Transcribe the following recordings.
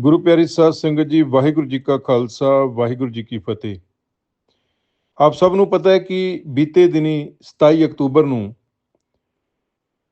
ਗੁਰੂ ਪਿਆਰੀ ਸਾਧ ਸੰਗਤ ਜੀ, ਵਾਹਿਗੁਰੂ ਜੀ ਕਾ ਖਾਲਸਾ, ਵਾਹਿਗੁਰੂ ਜੀ ਕੀ ਫਤਿਹ। ਆਪ ਸਭ ਨੂੰ ਪਤਾ ਹੈ ਕਿ ਬੀਤੇ ਦਿਨੀ 27 ਅਕਤੂਬਰ ਨੂੰ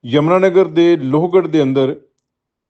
ਯਮੁਨਾਨਗਰ ਦੇ ਲੋਹਗੜ੍ਹ ਦੇ ਅੰਦਰ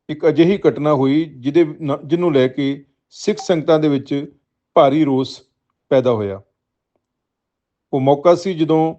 ਇੱਕ ਅਜਿਹੀ ਘਟਨਾ ਹੋਈ ਜਿਹਦੇ ਜਿਹਨੂੰ ਲੈ ਕੇ ਸਿੱਖ ਸੰਗਤਾਂ ਦੇ ਵਿੱਚ ਭਾਰੀ ਰੋਸ ਪੈਦਾ ਹੋਇਆ। ਉਹ ਮੌਕਾ ਸੀ ਜਦੋਂ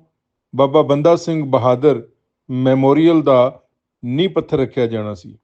ਬਾਬਾ ਬੰਦਾ ਸਿੰਘ ਬਹਾਦਰ ਮੈਮੋਰੀਅਲ ਦਾ ਨੀਂਹ ਪੱਥਰ ਰੱਖਿਆ ਜਾਣਾ ਸੀ।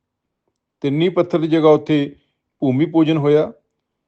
ਤੇ ਨੀਂਹ ਪੱਥਰ ਦੀ ਜਗ੍ਹਾ ਉੱਥੇ ਭੂਮੀ ਪੂਜਨ ਹੋਇਆ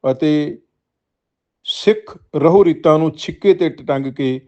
ਅਤੇ ਸਿੱਖ ਰਹੋ ਰੀਤਾਂ ਨੂੰ ਛਿੱਕੇ ਤੇ ਟੰਗ ਕੇ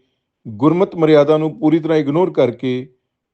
ਗੁਰਮਤ ਮਰਿਆਦਾ ਨੂੰ ਪੂਰੀ ਤਰ੍ਹਾਂ ਇਗਨੋਰ ਕਰਕੇ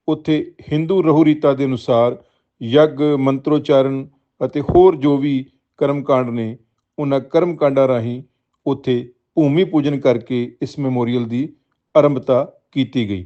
ਉੱਥੇ ਹਿੰਦੂ ਰਹੋ ਰੀਤਾਂ ਦੇ ਅਨੁਸਾਰ ਯੱਗ, ਮੰਤਰੋਚਾਰਨ ਅਤੇ ਹੋਰ ਜੋ ਵੀ ਕਰਮਕਾਂਡ ਨੇ, ਉਹਨਾਂ ਕਰਮਕਾਂਡਾਂ ਰਾਹੀਂ ਉੱਥੇ ਭੂਮੀ ਪੂਜਨ ਕਰਕੇ ਇਸ ਮੈਮੋਰੀਅਲ ਦੀ ਆਰੰਭਤਾ ਕੀਤੀ ਗਈ।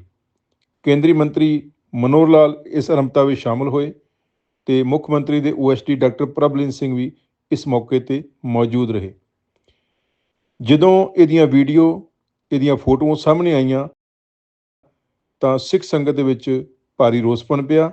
ਕੇਂਦਰੀ ਮੰਤਰੀ ਮਨੋਹਰ ਲਾਲ ਇਸ ਆਰੰਭਤਾ ਵਿੱਚ ਸ਼ਾਮਲ ਹੋਏ ਤੇ ਮੁੱਖ ਮੰਤਰੀ ਦੇ ਓਐਸਡੀ ਡਾਕਟਰ ਪ੍ਰਭਲਿਨ ਸਿੰਘ ਵੀ ਇਸ ਮੌਕੇ ਤੇ ਮੌਜੂਦ ਰਹੇ। ਜਦੋਂ ਇਹਦੀਆਂ ਵੀਡੀਓ, ਇਹਦੀਆਂ ਫੋਟੋਆਂ ਸਾਹਮਣੇ ਆਈਆਂ, ਤਾਂ ਸਿੱਖ ਸੰਗਤ ਦੇ ਵਿੱਚ ਭਾਰੀ ਰੋਸ ਬਣ ਪਿਆ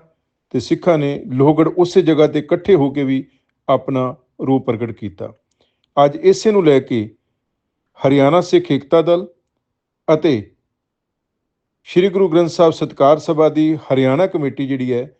ਤੇ ਸਿੱਖਾਂ ਨੇ ਲੋਹਗੜ੍ਹ ਉਸੇ ਜਗ੍ਹਾ ਤੇ ਇਕੱਠੇ ਹੋ ਕੇ ਵੀ ਆਪਣਾ ਰੂਪ ਪ੍ਰਗਟ ਕੀਤਾ। ਅੱਜ ਇਸੇ ਨੂੰ ਲੈ ਕੇ ਹਰਿਆਣਾ ਸਿੱਖ ਏਕਤਾ ਦਲ ਅਤੇ ਸ੍ਰੀ ਗੁਰੂ ਗ੍ਰੰਥ ਸਾਹਿਬ ਸਤਕਾਰ ਸਭਾ ਦੀ ਹਰਿਆਣਾ ਕਮੇਟੀ ਜਿਹੜੀ ਹੈ,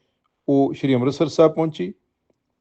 ਉਹ ਸ੍ਰੀ ਅੰਮ੍ਰਿਤਸਰ ਸਾਹਿਬ ਪਹੁੰਚੀ।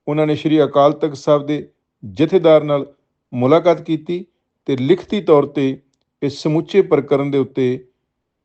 ਉਹਨਾਂ ਨੇ ਸ੍ਰੀ ਅਕਾਲ ਤਖਤ ਸਾਹਿਬ ਦੇ ਜਥੇਦਾਰ ਨਾਲ ਮੁਲਾਕਾਤ ਕੀਤੀ ਤੇ ਲਿਖਤੀ ਤੌਰ ਤੇ ਇਸ ਸਮੁੱਚੇ ਪ੍ਰਕਰਨ ਦੇ ਉੱਤੇ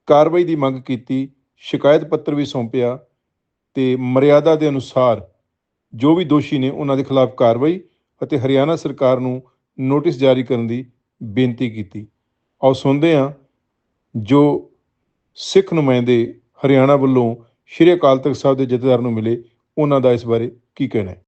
ਕਾਰਵਾਈ ਦੀ ਮੰਗ ਕੀਤੀ, ਸ਼ਿਕਾਇਤ ਪੱਤਰ ਵੀ ਸੌਂਪਿਆ ਤੇ ਮਰਿਆਦਾ ਦੇ ਅਨੁਸਾਰ ਜੋ ਵੀ ਦੋਸ਼ੀ ਨੇ ਉਹਨਾਂ ਦੇ ਖਿਲਾਫ ਕਾਰਵਾਈ ਅਤੇ ਹਰਿਆਣਾ ਸਰਕਾਰ ਨੂੰ ਨੋਟਿਸ ਜਾਰੀ ਕਰਨ ਦੀ ਬੇਨਤੀ ਕੀਤੀ। ਆਓ ਸੁਣਦੇ ਹਾਂ ਜੋ ਸਿੱਖ ਨੁਮਾਇੰਦੇ ਹਰਿਆਣਾ ਵੱਲੋਂ ਸ਼੍ਰੀ ਅਕਾਲ ਤਖਤ ਸਾਹਿਬ ਦੇ ਜਥੇਦਾਰ ਨੂੰ ਮਿਲੇ, ਉਹਨਾਂ ਦਾ ਇਸ ਬਾਰੇ ਕੀ ਕਹਿਣਾ ਹੈ?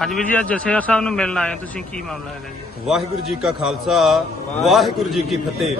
ਹਾਂਜੀ ਵੀਰ ਜੀ, ਅੱਜ ਜਥੇਦਾਰ ਸਾਹਿਬ ਨੂੰ ਮਿਲਣ ਆਏ ਹੋ। ਤੁਸੀਂ ਕੀ ਮਾਮਲਾ ਹੈਗਾ ਜੀ? ਵਾਹਿਗੁਰੂ ਜੀ ਕਾ ਖਾਲਸਾ, ਵਾਹਿਗੁਰੂ ਜੀ ਕੀ ਫਤਿਹ।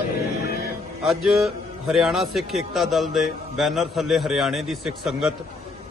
ਅੱਜ ਹਰਿਆਣਾ ਸਿੱਖ ਏਕਤਾ ਦਲ ਦੇ ਬੈਨਰ ਥੱਲੇ ਹਰਿਆਣੇ ਦੀ ਸਿੱਖ ਸੰਗਤ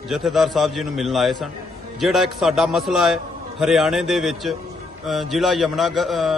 ਜਥੇਦਾਰ ਸਾਹਿਬ ਜੀ ਨੂੰ ਮਿਲਣ ਆਏ ਸਨ। ਜਿਹੜਾ ਇੱਕ ਸਾਡਾ ਮਸਲਾ ਹੈ, ਹਰਿਆਣੇ ਦੇ ਵਿੱਚ ਜ਼ਿਲ੍ਹਾ ਯਮਨਾ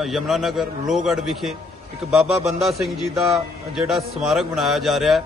ਯਮਨਾ ਨਗਰ ਲੋਹਗੜ੍ਹ ਵਿਖੇ ਇੱਕ ਬਾਬਾ ਬੰਦਾ ਸਿੰਘ ਜੀ ਦਾ ਜਿਹੜਾ ਸਮਾਰਕ ਬਣਾਇਆ ਜਾ ਰਿਹਾ ਹੈ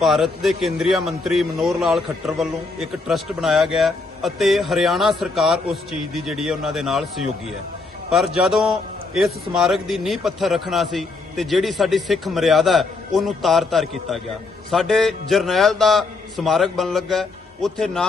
ਭਾਰਤ ਦੇ ਕੇਂਦਰੀ ਮੰਤਰੀ ਮਨੋਹਰ ਲਾਲ ਖੱਟਰ ਵੱਲੋਂ ਇੱਕ ਟਰਸਟ ਬਣਾਇਆ ਗਿਆ ਅਤੇ ਹਰਿਆਣਾ ਸਰਕਾਰ ਉਸ ਚੀਜ਼ ਦੀ ਜਿਹੜੀ ਹੈ ਉਹਨਾਂ ਦੇ ਨਾਲ ਸਹਿਯੋਗੀ ਹੈ। ਪਰ ਜਦੋਂ ਇਸ ਸਮਾਰਕ ਦੀ ਨੀਂਹ ਪੱਥਰ ਰੱਖਣਾ ਸੀ ਤੇ ਜਿਹੜੀ ਸਾਡੀ ਸਿੱਖ ਮਰਿਆਦਾ ਉਹਨੂੰ ਤਾਰ-ਤਾਰ ਕੀਤਾ ਗਿਆ। ਸਾਡੇ ਜਰਨੈਲ ਦਾ ਸਮਾਰਕ ਬਣ ਲੱਗਾ ਉੱਥੇ ਨਾ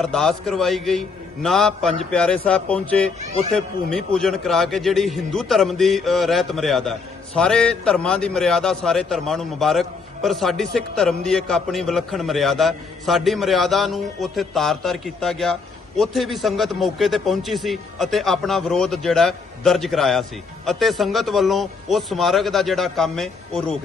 ਅਰਦਾਸ ਕਰਵਾਈ ਗਈ, ਨਾ ਪੰਜ ਪਿਆਰੇ ਸਾਹਿਬ ਪਹੁੰਚੇ। ਉੱਥੇ ਭੂਮੀ ਪੂਜਨ ਕਰਾ ਕੇ ਜਿਹੜੀ ਹਿੰਦੂ ਧਰਮ ਦੀ ਰਹਿਤ ਮਰਿਆਦਾ ਸਾਰੇ ਧਰਮਾਂ ਦੀ ਮਰਿਆਦਾ, ਸਾਰੇ ਧਰਮਾਂ ਨੂੰ ਮੁਬਾਰਕ। ਪਰ ਸਾਡੀ ਸਿੱਖ ਧਰਮ ਦੀ ਇੱਕ ਆਪਣੀ ਵਿਲੱਖਣ ਮਰਿਆਦਾ ਸਾਡੀ ਮਰਿਆਦਾ ਨੂੰ ਉੱਥੇ ਤਾਰ-ਤਾਰ ਕੀਤਾ ਗਿਆ। ਉੱਥੇ ਵੀ ਸੰਗਤ ਮੌਕੇ ਤੇ ਪਹੁੰਚੀ ਸੀ ਅਤੇ ਆਪਣਾ ਵਿਰੋਧ ਜਿਹੜਾ ਦਰਜ ਕਰਾਇਆ ਸੀ। ਅਤੇ ਸੰਗਤ ਵੱਲੋਂ ਉਹ ਸਮਾਰਕ ਦਾ ਜਿਹੜਾ ਕੰਮ ਹੈ, ਉਹ ਰੋਕ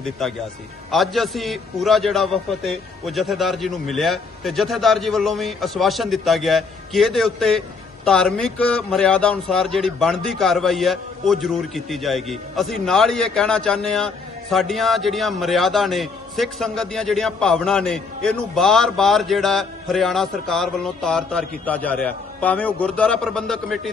ਦਿੱਤਾ ਗਿਆ ਸੀ। ਅੱਜ ਅਸੀਂ ਪੂਰਾ ਜਿਹੜਾ ਵਫਦ ਹੈ, ਉਹ ਜਥੇਦਾਰ ਜੀ ਨੂੰ ਮਿਲਿਆ ਹੈ ਤੇ ਜਥੇਦਾਰ ਜੀ ਵੱਲੋਂ ਵੀ ਅਸਵਾਸ਼ਨ ਦਿੱਤਾ ਗਿਆ ਕਿ ਇਹਦੇ ਉੱਤੇ ਧਾਰਮਿਕ ਮਰਿਆਦਾ ਅਨੁਸਾਰ ਜਿਹੜੀ ਬਣਦੀ ਕਾਰਵਾਈ ਹੈ, ਉਹ ਜ਼ਰੂਰ ਕੀਤੀ ਜਾਏਗੀ। ਅਸੀਂ ਨਾਲ ਹੀ ਇਹ ਕਹਿਣਾ ਚਾਹੁੰਦੇ ਹਾਂ ਸਾਡੀਆਂ ਜਿਹੜੀਆਂ ਮਰਿਆਦਾ ਨੇ, ਸਿੱਖ ਸੰਗਤ ਦੀਆਂ ਜਿਹੜੀਆਂ ਭਾਵਨਾ ਨੇ, ਇਹਨੂੰ ਬਾਰ-ਬਾਰ ਜਿਹੜਾ ਹਰਿਆਣਾ ਸਰਕਾਰ ਵੱਲੋਂ ਤਾਰ-ਤਾਰ ਕੀਤਾ ਜਾ ਰਿਹਾ ਹੈ। ਭਾਵੇਂ ਉਹ ਗੁਰਦੁਆਰਾ ਪ੍ਰਬੰਧਕ ਕਮੇਟੀ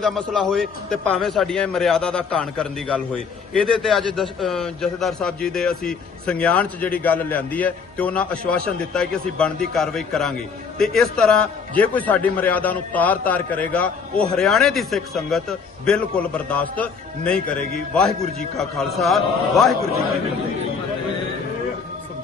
ਦਾ ਮਸਲਾ ਹੋਏ ਤੇ ਭਾਵੇਂ ਸਾਡੀਆਂ ਇਹ ਮਰਿਆਦਾ ਦਾ ਘਾਣ ਕਰਨ ਦੀ ਗੱਲ ਹੋਏ। ਇਹਦੇ ਤੇ ਅੱਜ ਜਥੇਦਾਰ ਸਾਹਿਬ ਜੀ ਦੇ ਅਸੀਂ ਸੰਗਿਆਨ 'ਚ ਜਿਹੜੀ ਗੱਲ ਲਿਆਂਦੀ ਹੈ ਤੇ ਉਹਨਾਂ ਆਸ਼ਵਾਸਨ ਦਿੱਤਾ ਹੈ ਕਿ ਅਸੀਂ ਬਣਦੀ ਕਾਰਵਾਈ ਕਰਾਂਗੇ। ਤੇ ਇਸ ਤਰ੍ਹਾਂ ਜੇ ਕੋਈ ਸਾਡੀ ਮਰਿਆਦਾ ਨੂੰ ਤਾਰ-ਤਾਰ ਕਰੇਗਾ, ਉਹ ਹਰਿਆਣੇ ਦੀ ਸਿੱਖ ਸੰਗਤ ਬਿਲਕੁਲ ਬਰਦਾਸ਼ਤ ਨਹੀਂ ਕਰੇਗੀ। ਵਾਹਿਗੁਰੂ ਜੀ ਕਾ ਖਾਲਸਾ, ਵਾਹਿਗੁਰੂ ਜੀ ਕੀ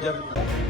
ਫਤਿਹ।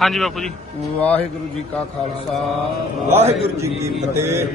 ਹਾਂਜੀ ਬਾਪੂ ਜੀ। ਵਾਹਿਗੁਰੂ ਜੀ ਕਾ ਖਾਲਸਾ। ਵਾਹਿਗੁਰੂ ਜੀ ਕੀ ਫਤਿਹ।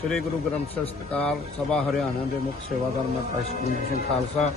ਸ੍ਰੀ ਗੁਰੂ ਗ੍ਰੰਥ ਸਾਹਿਬ ਸਤਕਾਰ ਸਭਾ ਹਰਿਆਣਾ ਦੇ ਮੁੱਖ ਸੇਵਾਦਾਰ ਮਾਤਾ ਸੁਖਮਨੀ ਸਿੰਘ ਖਾਲਸਾ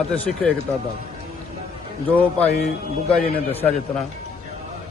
ਅਤੇ ਸਿੱਖ ਏਕਤਾ ਦਾ ਜੋ ਭਾਈ ਬੁੱਗਾ ਜੀ ਨੇ ਦੱਸਿਆ ਜਿਸ ਤਰ੍ਹਾਂ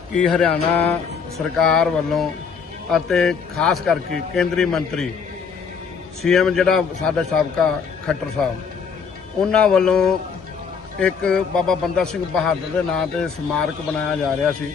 ਕਿ ਹਰਿਆਣਾ ਸਰਕਾਰ ਵੱਲੋਂ ਅਤੇ ਖਾਸ ਕਰਕੇ ਕੇਂਦਰੀ ਮੰਤਰੀ ਸੀਐਮ ਜਿਹੜਾ ਸਾਡੇ ਸਾਬਕਾ ਖੱਟਰ ਸਾਹਿਬ ਉਹਨਾਂ ਵੱਲੋਂ ਇੱਕ ਬਾਬਾ ਬੰਦਾ ਸਿੰਘ ਬਹਾਦਰ ਦੇ ਨਾਂ ਤੇ ਸਮਾਰਕ ਬਣਾਇਆ ਜਾ ਰਿਹਾ ਸੀ,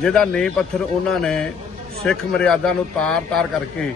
ਜਿਹਦਾ ਨੀਂਹ ਪੱਥਰ ਉਹਨਾਂ ਨੇ ਸਿੱਖ ਮਰਿਆਦਾ ਨੂੰ ਤਾਰ-ਤਾਰ ਕਰਕੇ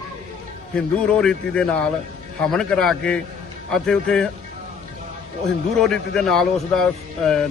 ਹਿੰਦੂ ਰੋ ਰੀਤੀ ਦੇ ਨਾਲ ਹਮਨ ਕਰਾ ਕੇ ਅਤੇ ਉਥੇ ਹਿੰਦੂ ਰੋ ਰੀਤੀ ਦੇ ਨਾਲ ਉਸ ਦਾ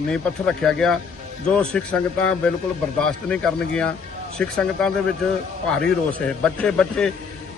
ਨੀਂਹ ਪੱਥਰ ਰੱਖਿਆ ਗਿਆ, ਜੋ ਸਿੱਖ ਸੰਗਤਾਂ ਬਿਲਕੁਲ ਬਰਦਾਸ਼ਤ ਨਹੀਂ ਕਰਨਗੀਆਂ। ਸਿੱਖ ਸੰਗਤਾਂ ਦੇ ਵਿੱਚ ਭਾਰੀ ਰੋਸ ਹੈ। ਬੱਚੇ ਬੱਚੇ,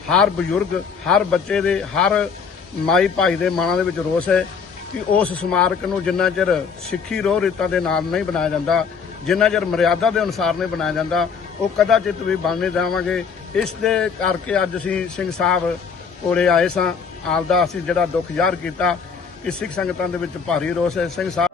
ਹਰ ਬਜ਼ੁਰਗ, ਹਰ ਬੱਚੇ ਦੇ, ਹਰ ਮਾਈ ਭਾਈ ਦੇ ਮਨਾਂ ਦੇ ਵਿੱਚ ਰੋਸ ਹੈ। ਕਿ ਉਸ ਸਮਾਰਕ ਨੂੰ ਜਿੰਨਾ ਚਿਰ ਸਿੱਖੀ ਰੋਹ ਰੀਤਾਂ ਦੇ ਨਾਲ ਨਹੀਂ ਬਣਾਇਆ ਜਾਂਦਾ, ਜਿੰਨਾ ਚਿਰ ਮਰਿਆਦਾ ਦੇ ਅਨੁਸਾਰ ਨਹੀਂ ਬਣਾਇਆ ਜਾਂਦਾ, ਉਹ ਕਦਾਚਿਤ ਵੀ ਬਣ ਨਹੀਂ ਦੇਵਾਂਗੇ ਇਸ ਦੇ ਕਰਕੇ ਅੱਜ ਅਸੀਂ ਸਿੰਘ ਸਾਹਿਬ ਕੋਲੇ ਆਏ ਸਾਂ। ਆਪਦਾ ਅਸੀਂ ਜਿਹੜਾ ਦੁੱਖ ਜ਼ਾਹਰ ਕੀਤਾ, ਕਿ ਸਿੱਖ ਸੰਗਤਾਂ ਦੇ ਵਿੱਚ ਭਾਰੀ ਰੋਸ ਹੈ। ਸਿੰਘ ਸਾਹਿਬ